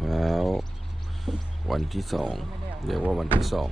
ช้า วันที่สองเรียกว่าวันที่สอง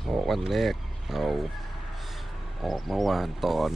เพราะวันแรกเราออกเมื่อวานตอน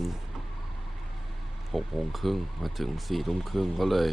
หกโมงครึ่งมาถึงสี่ทุ่มครึ่งก็เลย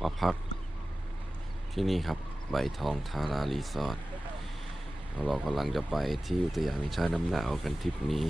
มาพักที่นี่ครับใบทองทารารีสอร์ทเรากำลังจะไปที่อุทยานแห่งชาติน้ำหนาวกันทริปนี้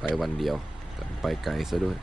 ไปวันเดียว ไปไกลซะด้วย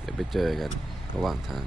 เดี๋ยวไปเจอกันระหว่างทาง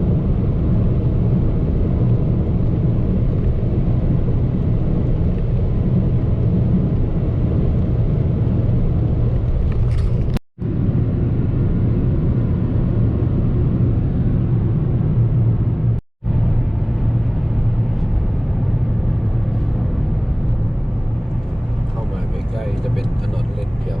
เข้ามาใกล้ๆจะเป็นถนนเลนเดียว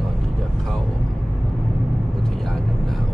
ตอนที่จะเข้าอุทยานน้ำหนาว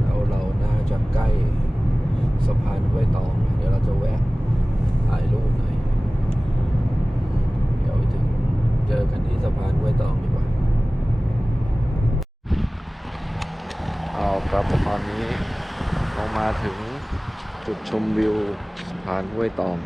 แล้วเราน่าจะใกล้สะพานห้วยตอง เดี๋ยวเราจะแวะถ่ายรูปหน่อย เดี๋ยวไปถึงเจอกันที่ สะพานห้วยตองดีกว่า เอาครับตอนนี้เรามาถึงจุดชมวิวสะพานห้วยตอง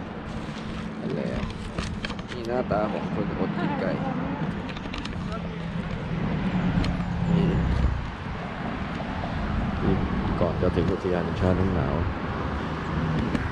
กันแล้วนี่หน้าตาของคนอดกินไก่นี่ก่อนจะถึงอุทยานแห่งชาติน้ำหนาว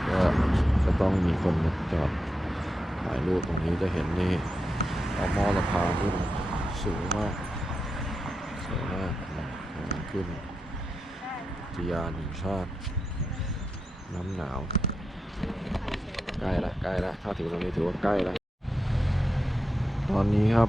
ก็จะต้องมีคนมาจอดถ่ายรูปตรงนี้จะเห็นนี่ เอาหม้อสะพานขึ้นสูงมากสวยมากนะขึ้นอุทยานแห่งชาติ น้ำหนาว ใกล้ละใกล้ละถ้าถึงตรงนี้ถือว่าใกล้ละตอนนี้ครับ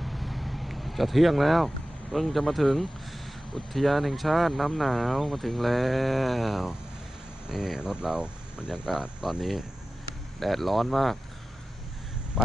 จะเที่ยงแล้ว เพิ่งจะมาถึงอุทยานแห่งชาติน้ำหนาวมาถึงแล้วนี่รถเราบรรยากาศตอนนี้ แดดร้อนมาก ไป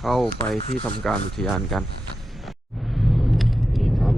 เข้าไปที่ทำการอุทยานกันครับ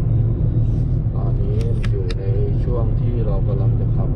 ตอนนี้อยู่ในช่วงที่เรากำลังจะขับ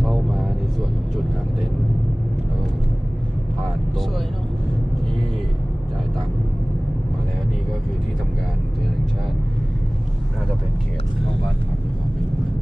เข้ามาในส่วนของจุดกลางเต็นท์เราผ่านตรง สวยเนาะ ที่จ่ายตังค์มาแล้วนี่ก็คือที่ทำการอุทยานแห่งชาติ น่าจะเป็นเขตเข้าบ้านพักหรือเปล่าไม่รู้นะ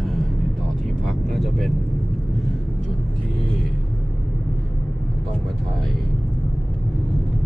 อ่าติดต่อที่พักน่าจะเป็นจุดที่ต้องมาถ่าย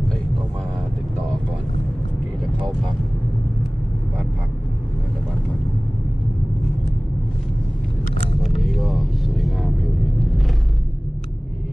เอ้ยต้องมาติดต่อก่อนที่จะเข้าพัก บ้านพักน่าจะบ้านพักทางตอนนี้ก็สวยงามอยู่เนี่ยมี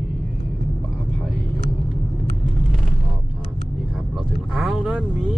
ป่าไผ่อยู่รอบทางนี่ครับ เราถึง อ้าวนั่นมี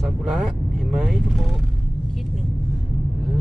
ซากุระเห็นไหมทุกโมคิดหนึ่งเอ้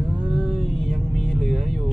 ยยังมีเหลืออยู่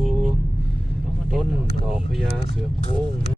ต้องมาติดต้นต่ดอกพตรงนี้ญาเสือโคร่งนะ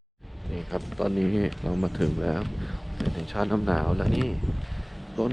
นี่ครับตอนนี้เรามาถึงแล้วเป็นแห่งชาติน้ำหนาวแล้วนี่ ต้น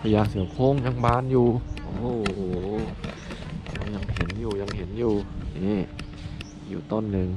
พญาเสือโคร่งยังบานอยู่ โอ้โหยังเห็นอยู่ยังเห็นอยู่นี่อยู่ต้นหนึ่ง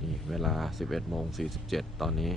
นี่เวลา 11โมง47 ตอนนี้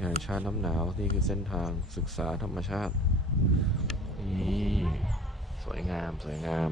แห่งชาติน้ำหนาว นี่คือเส้นทางศึกษาธรรมชาติ นี่สวยงามสวยงาม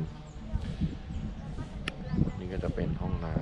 นี่ก็จะเป็นห้องน้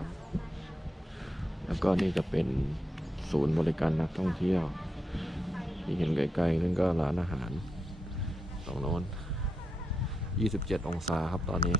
ำแล้วก็นี่จะเป็นศูนย์บริการนักท่องเที่ยวที่เห็นไกลๆนั่นก็ร้านอาหารตรงโน้น 27 องศาครับตอนนี้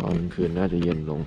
ตอนคืนน่าจะเย็นลง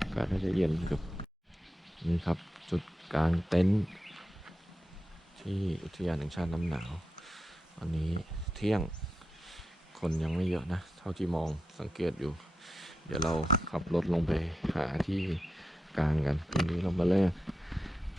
อากาศน่าจะเย็นเกับนี่ครับ กลางเต็นท์ที่อุทยานแห่งชาติน้ำหนาวอันนี้เที่ยงคนยังไม่เยอะนะ เท่าที่มองสังเกตอยู่ เดี๋ยวเราขับรถลงไปหาที่กลางกันทีนี้เรามาแลก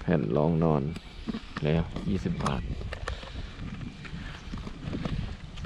แผ่นรองนอนแล้ว20 บาท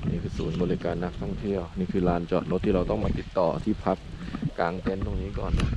นี่คือศูนย์บริการนักท่องเที่ยว นี่คือลานจอดรถที่เราต้องมาติดต่อที่พักกลางเต็นท์ตรงนี้ก่อนนะ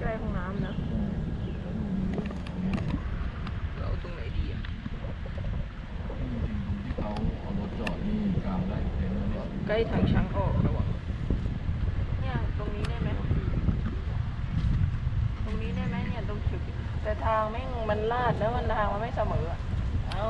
ใกล้ห้องน้ำนะเราตรงไหนดีอะ ที่เขาเอารถจอดนี่กลางได้เต็น ได้ทางช้างออกแล้วอะเนี่ยตรงนี้ได้ไหมตรงนี้ได้ไหมเนี่ยตรงจุดแต่ทางไม่งมันลาดแล้วมันทางมันไม่เสมออะเอา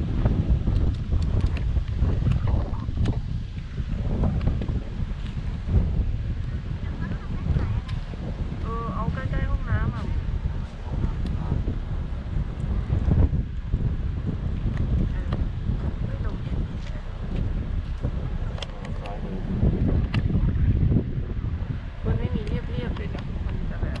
มีเรียบๆเลยนะมันจะแบบ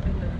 เป็นเลย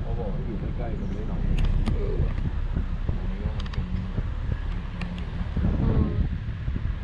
เขาบอกให้อยู่ใกล้ๆกันไว้หน่อย เออ ตรงนี้ก็มันเป็น อืม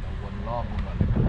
เราวนรอบมันก่อนเลยนะ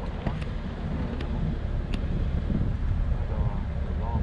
วนรอบก็วนรอบ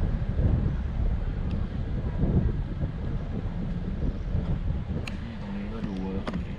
ที่ตรงนี้ก็ดูเวิร์กดี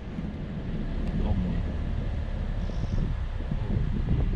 ร่มดี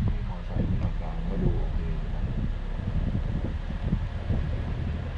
ที่มอไซค์ที่มากลางก็ดูโอเคอยู่นะ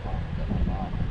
ฝั่งจะลำบากนะ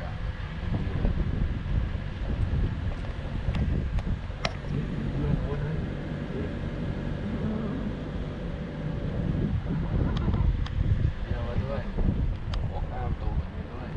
กลางก็ดีเลย เรื่องโน้นนะเดี๋ยวมาด้วยออกหน้าประตูแบบนี้ด้วย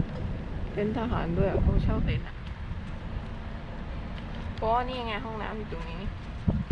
เต็นท์ทหารด้วยอะเขาเช่าเต็นท์อะเพราะว่านี่ไงห้องน้ำอยู่ตรงนี้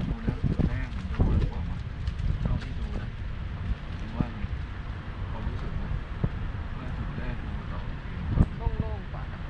ดูแล้วจุดแรกผมดูแล้วผมอะเท่าที่ดูนะคิดว่าไงความรู้สึกนะว่าจุดแรกดูเราโอเค โล่งๆกว่านะ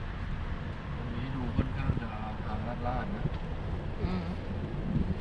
ตรงนี้ดูค่อนข้างจะทางลาดๆนะ อืม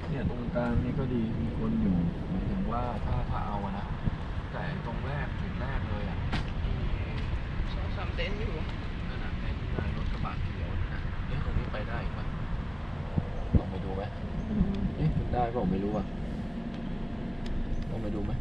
เนี่ยตรงกลางนี่ก็ดีมีคนอยู่หมายถึงว่าถ้าถ้าเอาอะนะ แต่ตรงแรกจุดแรกเลยอะที่ สองสามเต็นท์อยู่ นั่นน่ะไอ้ที่รถกระบะเขียวนั่นน่ะเอ๊ะตรงนี้ไปได้อีกปะลองไปดูไหม อืม เอ๊ะมัน ได้เปล่าไม่รู้อะลองไปดูไหม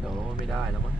แต่ว่าไม่ได้แล้วมั้ง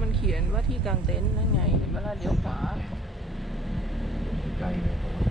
มันเขียนว่าที่กลางเต็นท์นั่นไงเห็นไหมล่ะเลี้ยวขวาไกลเลยผมว่า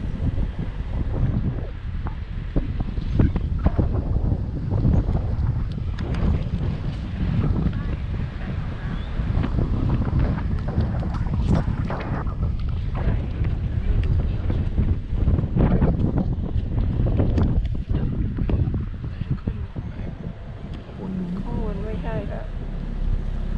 คน ข้างบนไม่ใช่ค่ะ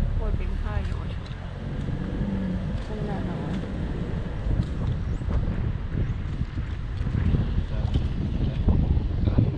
ข้างบนเป็นค่ายเยาวชนข้างหน้าหนอย จะไกลเลย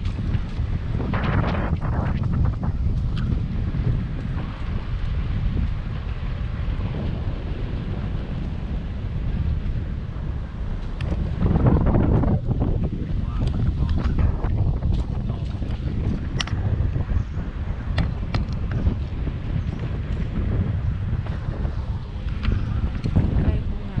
ใกล้ข้างหน้า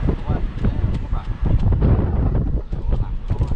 เพราะว่าแม่กระบะแล้วหลังเขาอะ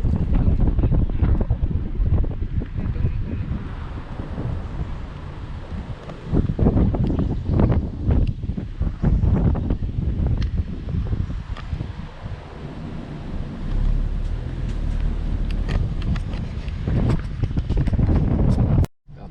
กับ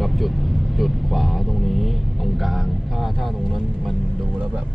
กับจุดจุดขวาตรงนี้ตรงกลาง ถ้าถ้าตรงนั้นมันดู แล้วแบบ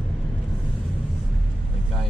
ใกล้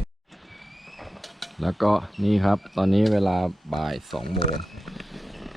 แล้วก็นี่ครับตอนนี้เวลาบ่ายสองโมง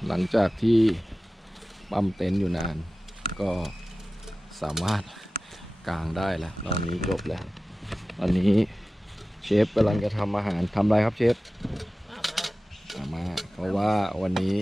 หลังจากที่ปั๊มเต็นท์อยู่นาน ก็สามารถกางได้แล้ว ตอนนี้จบแล้ว ตอนนี้เชฟกำลังจะทำอาหารทำอะไรครับเชฟอามาเพราะว่าวันนี้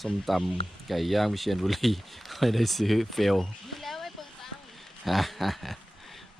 ส้มตำไก่ย่างวิเชียรบุรีไม่ได้ซื้อเฟล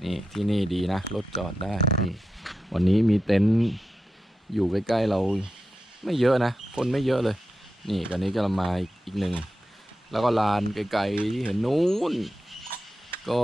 นี่ที่นี่ดีนะรถจอดได้นี่วันนี้มีเต็นท์อยู่ใกล้ๆเราไม่เยอะนะ คนไม่เยอะเลย นี่กันนี้ก็มาอีกหนึ่ง แล้วก็ลานไกลๆที่เห็นนู้น ก็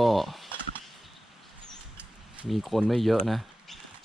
มีคนไม่เยอะนะ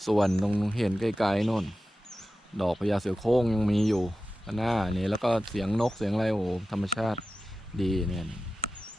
ส่วนตรงเห็นไกลๆโน่น ดอกพญาเสือโคร่งยังมีอยู่หน้านี่แล้วก็เสียงนกเสียงอะไรโอ้โหธรรมชาติดีเนี่ย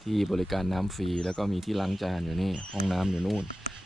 ที่บริการน้ำฟรี แล้วก็มีที่ล้างจานอยู่นี่ ห้องน้ำอยู่นู่น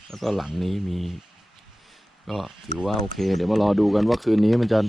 แล้วก็หลังนี้มี ก็ถือว่าโอเค เดี๋ยวมารอดูกันว่าคืนนี้มันจะ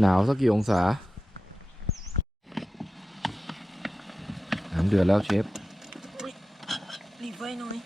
หนาวสักกี่องศา น้ำเดือดแล้วเชฟรีบไว้หน่อย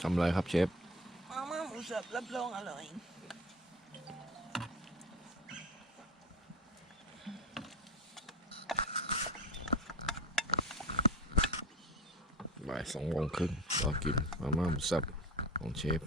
ทำอะไรครับเชฟมาม่าหมูสับรับรองอร่อย บ่ายสองโมงครึ่งรอกินมาม่าหมูสับของเชฟ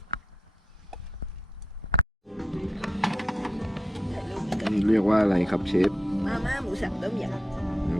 เรียกว่าอะไรครับเชฟมาม่าหมูสับต้มย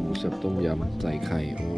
หมูสับต้มยำใส่ไข่โอ้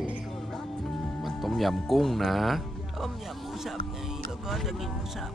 มันต้มยำกุ้งนะำต้มยำหมูสับไงแล้วก็จะกินหมูสับ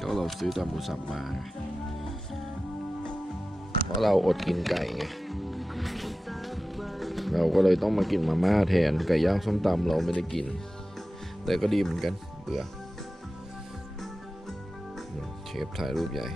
ก็เราซื้อแต่หมูสับมา เพราะเราอดกินไก่ไง เราก็เลยต้องมากินมาม่าแทนไก่ย่างส้มตำเราไม่ได้กิน แต่ก็ดีเหมือนกัน เบื่อเชฟถ่ายรูปใหญ่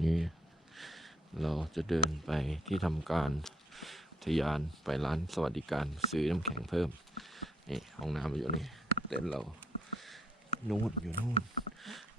นี่เราจะเดินไปที่ทำการทยานไปร้านสวัสดิการซื้อน้ำแข็งเพิ่ม นี่ห้องน้ำอยู่นี่เต็นท์เรานู่นอยู่นู่น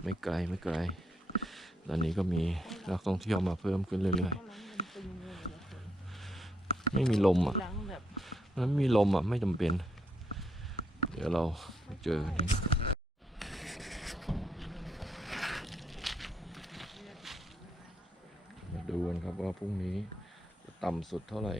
ไม่ไกลไม่ไกล ตอนนี้ก็มีนักท่องเที่ยวมาเพิ่มขึ้นเรื่อยๆ ไม่มีลมอะล้างแบบมันมีลมอะไม่จำเป็น เดี๋ยวเราเจอนี่มาดูกันครับว่าพรุ่งนี้ต่ำสุดเท่าไหร่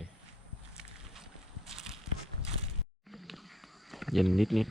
เย็นนิดนิด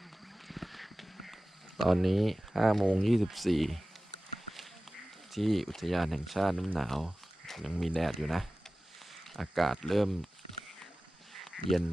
ๆตอนนี้ห้าโมงยี่สิบสี่ ที่อุทยานแห่งชาติน้ำหนาว ยังมีแดดอยู่นะ อากาศเริ่มเย็น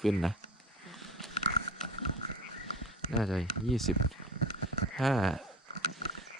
ขึ้นนะ น่าจะยี่สิบห้า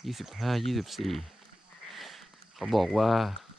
ยี่สิบห้ายี่สิบสี่เขาบอกว่า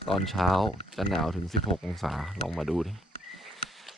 ตอนเช้าจะหนาวถึงสิบหกองศาลองมาดูดิ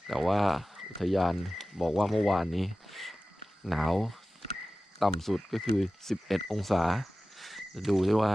แต่ว่าอุทยานบอกว่าเมื่อวานนี้ หนาวต่ำสุดก็คือ11องศา จะดูด้วยว่า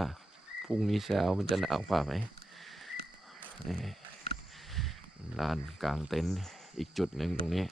พรุ่งนี้เช้ามันจะหนาวกว่าไหมนี่ลานกลางเต็นท์อีกจุดหนึ่งตรงนี้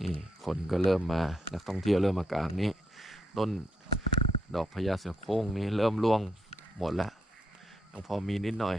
นี่คนก็เริ่มมานักท่องเที่ยวเริ่มมากลางนี้ ต้นดอกพญาเสือโคร่งนี้เริ่มร่วงหมดแล้วยังพอมีนิดหน่อย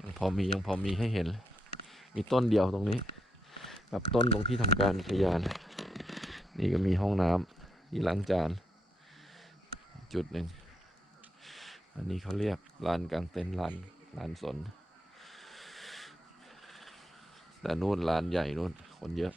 ยังพอมียังพอมีให้เห็น มีต้นเดียวตรงนี้ กับต้นตรงที่ทำการอุทยาน นี่ก็มีห้องน้ำที่ล้างจาน จุดหนึ่ง อันนี้เขาเรียกลานกลางเต็นท์ลานลานสน แต่นู่นลานใหญ่นู่นคนเยอะ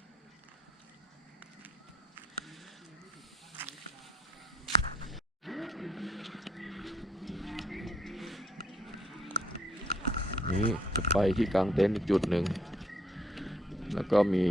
นี้จะไปที่กลางเต็นท์อีกจุดหนึ่ง แล้วก็มี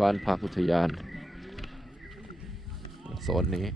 บ้านพักอุทยาน โซนนี้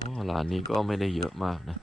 อ๋อร้านนี้ก็ไม่ได้เยอะมากนะ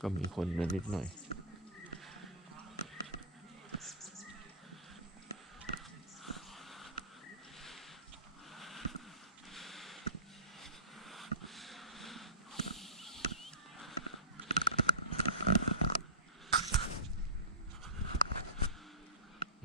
ก็มีคนนิดหน่อย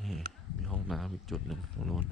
นี่มีห้องน้ำอีกจุดหนึ่งตรงโน้น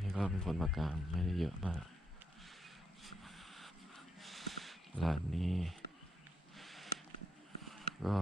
นี่ก็มีคนมากลางไม่ได้เยอะมาก ร้านนี้ ก็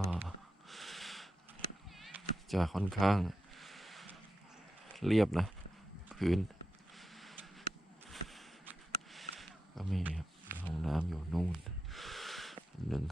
จะค่อนข้างเรียบนะ พื้น ก็มีครับห้องน้ำอยู่นู่นหนึ่ง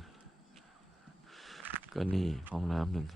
ก็นี่ห้องน้ำหนึ่ง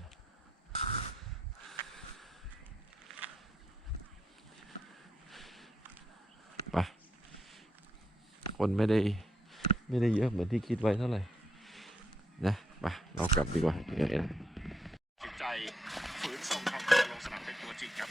ไปคนไม่ได้ ไม่ได้เยอะเหมือนที่คิดไว้เท่าไหร่นะไปเรากลับดีกว่าเหนื่อยนะจิตใจฝืนส่งทองตัวลงสนามเป็นตัวจริงครับ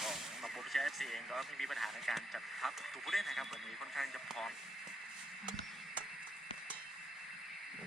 ของมาโปรพิชเอฟซีเองก็ไม่มีปัญหาในการจัดทัพตัวผู้เล่นนะครับวันนี้ค่อนข้างจะพร้อม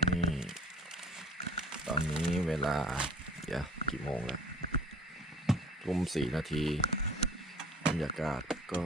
นี่ตอนนี้เวลาเดี๋ยวกี่โมงแล้วทุ่มสี่นาทีบรรยากาศก็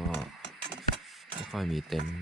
ไม่ค่อยมีเต็นท์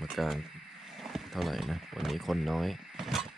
มากางเท่าไหร่นะ วันนี้คนน้อย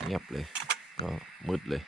เงียบเลย ก็มืดเลย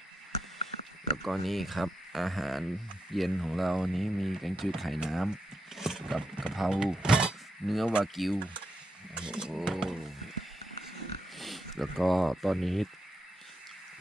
แล้วก็นี่ครับ อาหารเย็นของเรานี้มีแกงจืดไข่น้ำกับกะเพราเนื้อวากิวแล้วก็ตอนนี้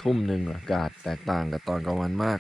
ทุ่มหนึ่งอากาศแตกต่างกับตอนกลางวันมาก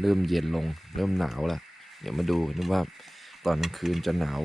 เริ่มเย็นลง เริ่มหนาวล้วเดี๋ยวมาดูกันว่าตอนกลางคืนจะหนาว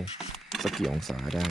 สักกี่องศาได้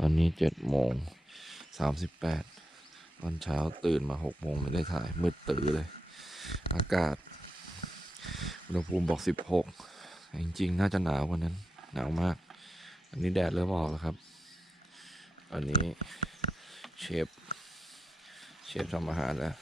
ตอนนี้เจ็ดโมงสามสิบแปดตอนเช้าตื่นมาหกโมงไม่ได้ถ่าย มืดตื่อเลย อากาศ อุณหภูมิบอกสิบหกจริงๆ น่าจะหนาวกว่านั้น หนาวมาก อันนี้แดดเริ่มออกแล้วครับ อันนี้เชฟ เชฟทำอาหารแล้ว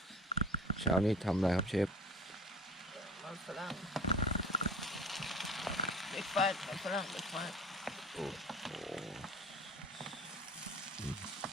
เช้านี้ทำอะไรครับเชฟมันฝรั่งเด็กฟันมันฝรั่งเด็กฟันโอ้โห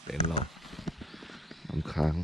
เป็นเราน้ำค้าง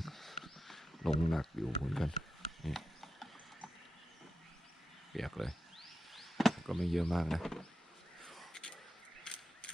ลงหนักอยู่เหมือนกันนี่เปียกเลย ก็ไม่เยอะมากนะ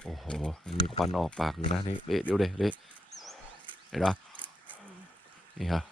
โอ้โหยังมีควันออกปากอยู่นะนี่เละเดี๋ยวเดะเละเห็นปะนี่ครับ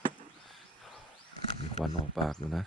มีควันออกปากอยู่นะ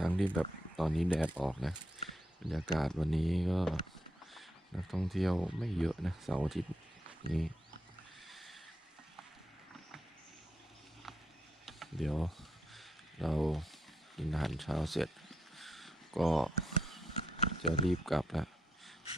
ทั้งที่แบบตอนนี้แดดออกนะ บรรยากาศวันนี้ก็นักท่องเที่ยวไม่เยอะนะเสาร์อาทิตย์นี้ เดี๋ยวเรากินอาหารเช้าเสร็จ ก็จะรีบกลับแล้ว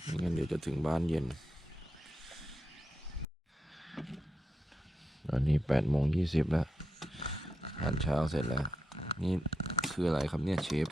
ไม่งั้นเดี๋ยวจะถึงบ้านเย็น ตอนนี้แปดโมงยี่สิบแล้วอาหารเช้าเสร็จแล้ว นี่คืออะไรครับเนี่ยเชฟ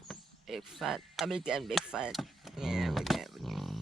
เด็กฟันอเมริกันเด็กฟันเนี่ยเป็นไงเป็นไงอืม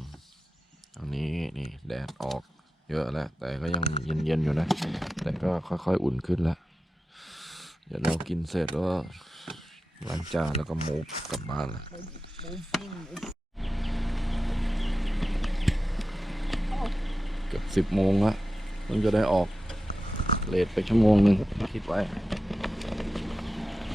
ตอนนี้นี่แดดออกเยอะแล้ว แต่ก็ยังเย็นๆอยู่นะ แต่ก็ค่อยๆอุ่นขึ้นแล้ว เดี๋ยวเรากินเสร็จแล้วล้างจานแล้วก็มูฟกลับบ้านละเกือบสิบโมงละเพิ่งจะได้ออกเลทไปชั่วโมงหนึ่งคิดไว้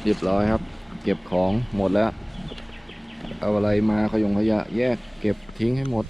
เรียบร้อยครับ เก็บของหมดแล้ว เอาอะไรมาขยงขยะ แยกเก็บทิ้งให้หมด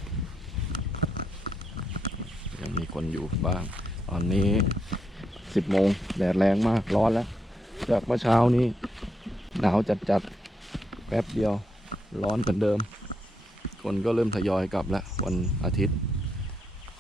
ยังมีคนอยู่บ้าง ตอนนี้สิบโมงแดดแรงมากร้อนแล้ว จากเมื่อเช้านี้ หนาวจัดๆ แป๊บเดียวร้อนเหมือนเดิม คนก็เริ่มทยอยกลับแล้ววันอาทิตย์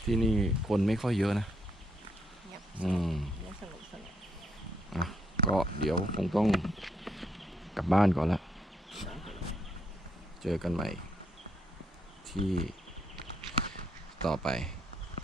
ที่นี่คนไม่ค่อยเยอะนะเงียบอืมเงียบสนุกสนุกอะก็เดี๋ยวคงต้องกลับบ้านก่อนละเจอกันใหม่ ที่ต่อไป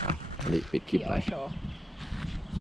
อะลิปิดคลิปหน่